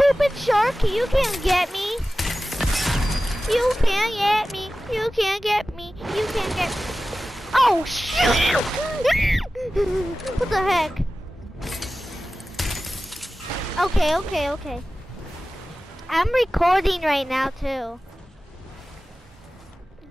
stupid shark. You can't get me. You can't get me. You can't get me. You can't get me. Oh, shoot! what the heck? Okay, okay, okay. I'm recording right now, too.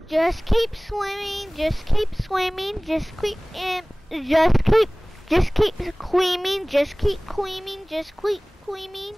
Just keep swimming, just keep swimming, just keep, um, just keep, just keep swimming, just keep swimming, just keep swimming.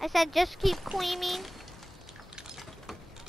I said just keep swimming.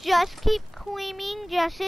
Just keep swimming, just,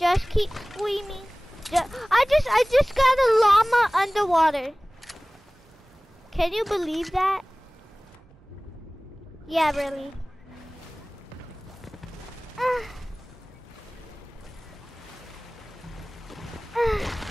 just keep swimming. Just, I just, I just got a llama underwater. Can you believe that? Yeah, really. Uh, uh,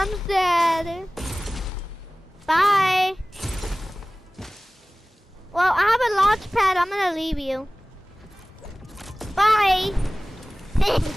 I'm sad. Bye. Well, I have a launch pad. I'm gonna leave you. Bye.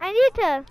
I need to.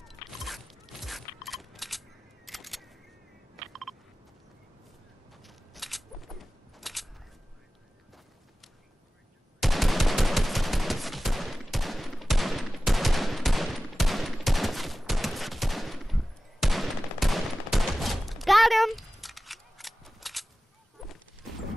Got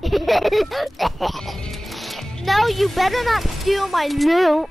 him. No, you better not steal my loot.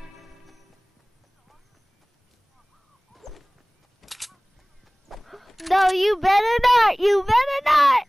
No, you better not. You better not.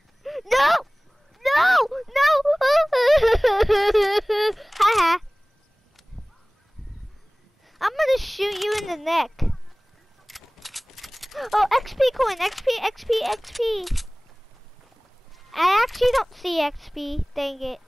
No. No. No. Haha. I'm gonna shoot you in the neck. Oh, XP coin. XP, XP, XP. I actually don't see XP. Dang it.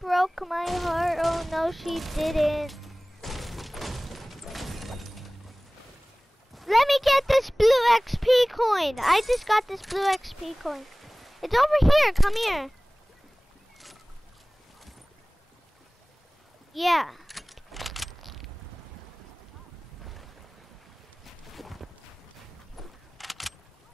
Broke my heart. Oh no, she didn't. Let me get this blue XP coin. I just got this blue XP coin. It's over here. Come here. Yeah.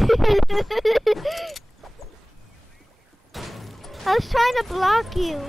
I was trying to block you.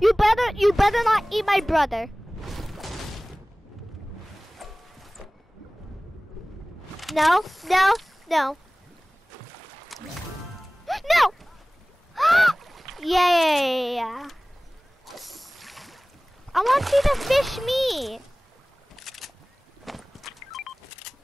you better you better not eat my brother. No, no, no. No! yeah, yeah, yeah, yeah. I want you to fish me.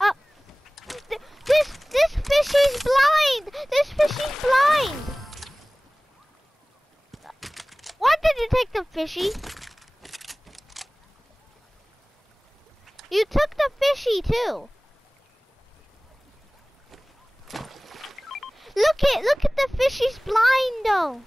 Oh, uh, th this this fishy's blind. This fishy's blind. Why did you take the fishy? You took the fishy too. Look it, look at the fishy's blind though.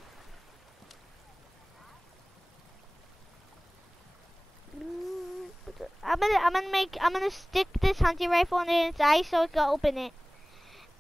I'm gonna I'm gonna make I'm gonna stick this hunting rifle in its eye so it can open it.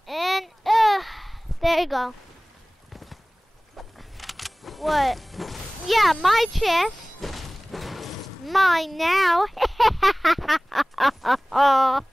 And uh there you go. What? Yeah, my chest. Mine now.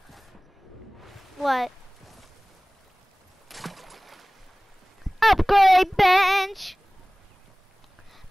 what? Upgrade bench.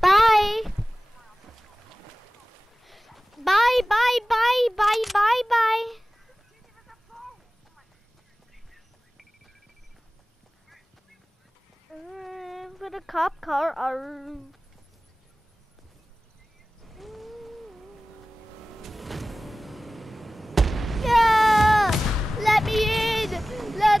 Bye. Bye, bye, bye, bye, bye, bye. Uh, the cop car, are.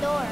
More.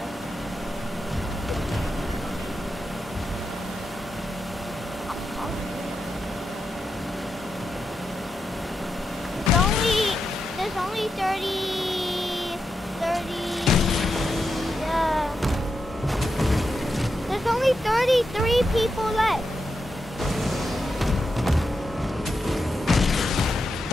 There's only, there's only 30, 30, uh, there's only 33 people left.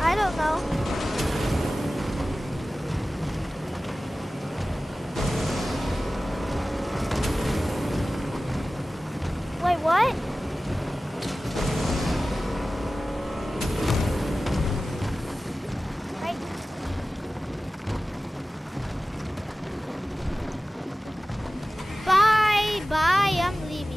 I don't know.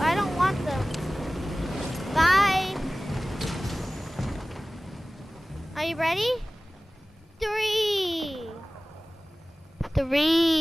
I don't want them. Bye. Are you ready? Three. Three.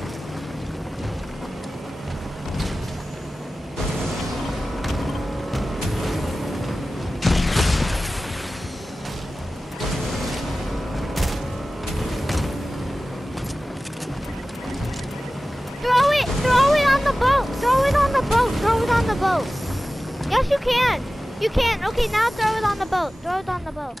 You can't. Okay, now throw it on the boat! Throw it on the boat.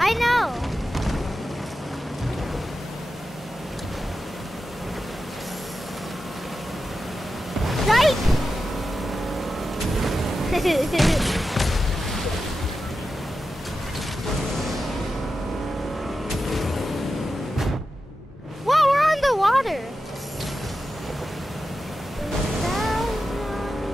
I know! Right!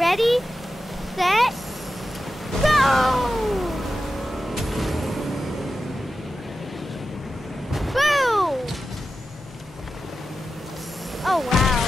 Ready, set, go! Boom! Oh wow.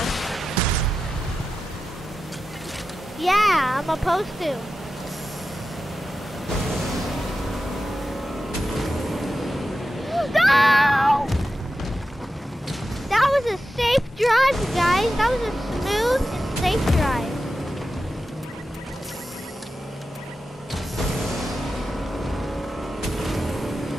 Yeah, I'm supposed to. No! That was a safe drive, guys. That was a smooth and safe drive.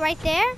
Right there?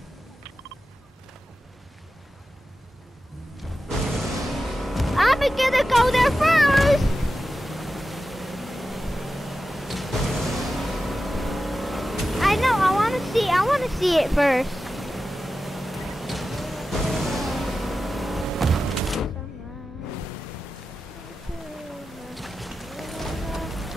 I'm gonna go there first! I know, I wanna see, I wanna see it first.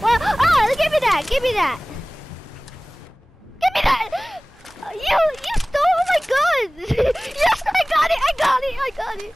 Well, oh, give me that, give me that. Give me that! Uh, You, you stole my gun! yes, I got it, I got it,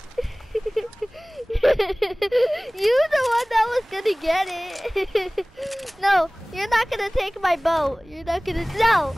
you the one that was gonna get it. no, you're not gonna take my boat. You're not gonna, no!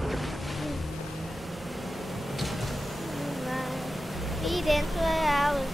He danced where I was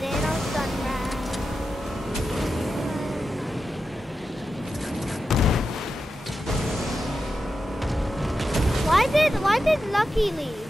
then on sunrise. Why did why did Lucky leave?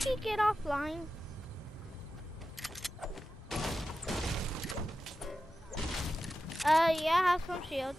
Ducky get offline? Uh, yeah, I have some shield.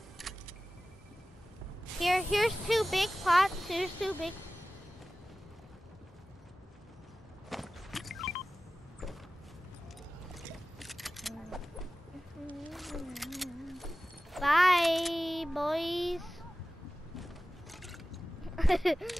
Here, here's two big pots. Here's two big. Bye, boys.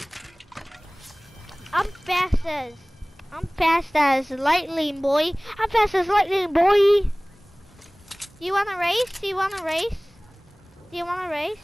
I'm fast as, I'm fast as lightning, boy. I'm fast as lightning, boy. You wanna race? Do you wanna race? Do you wanna race?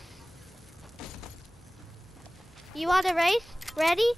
You wanna race? Ready?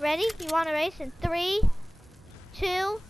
Ready? You wanna race in three, two,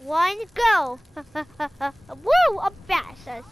one, go! Woo! I'm fast as.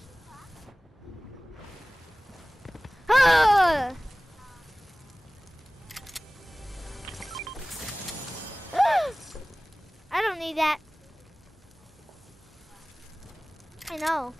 Ah! I don't need that. I know.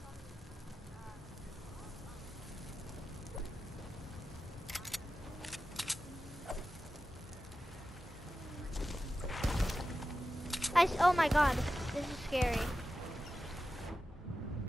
I s- oh my god, this is scary.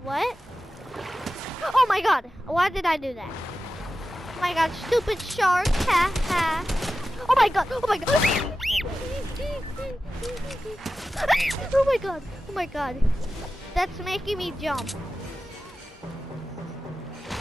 What? Oh my god, why did I do that? Oh my god, stupid shark, ha ha. Oh my god, oh my god. oh my god, oh my god. That's making me jump.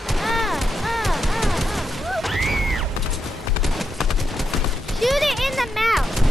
Ah, ah, ah, ah. Shoot it in the mouth.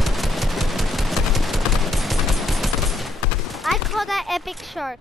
Call that epic shark.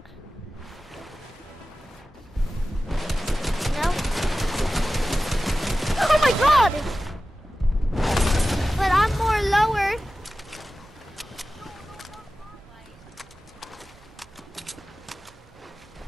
No. Oh my god! But I'm more lower.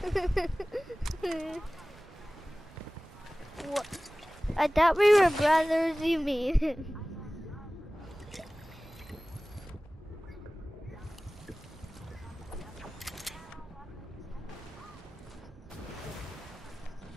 I thought we were brothers, you mean?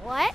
what?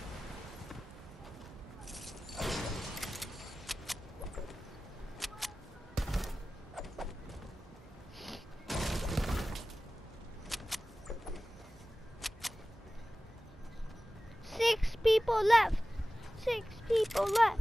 Six people left. Six people left.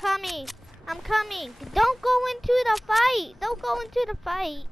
Coming. I'm coming. Don't go into the fight. Don't go into the fight.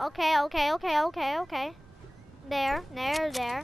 Okay, okay, okay, okay, okay. There, there, there.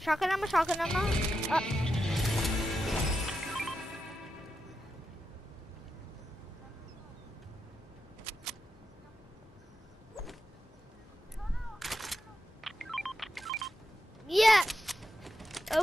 Shotgun ammo, shotgun ammo. Uh.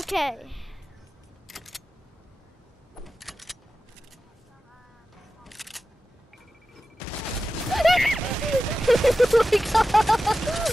Okay. oh my god!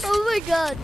Oh my god!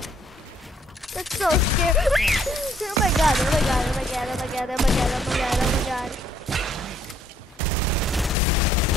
That's so scary! oh my god! Oh my god! Oh my god! Oh my god! Oh my god! Oh my god! Oh my god!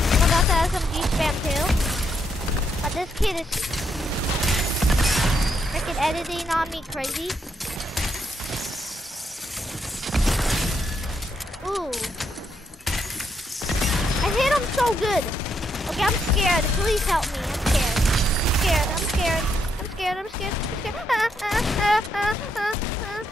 I'm about to have some G spam too. But this kid is freaking editing on me crazy. Ooh. I hit him so good. Okay, I'm scared. Please help me. I'm scared. I'm scared. I'm scared. I'm scared. I'm scared. I'm scared. Ah, ah, ah, ah, ah.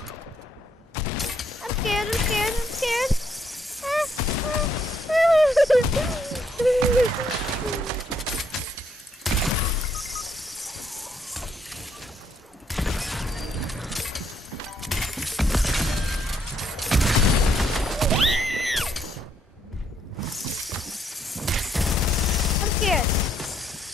I'm scared. I'm scared. I'm scared.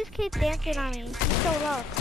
This kid dancing on me? He's so low.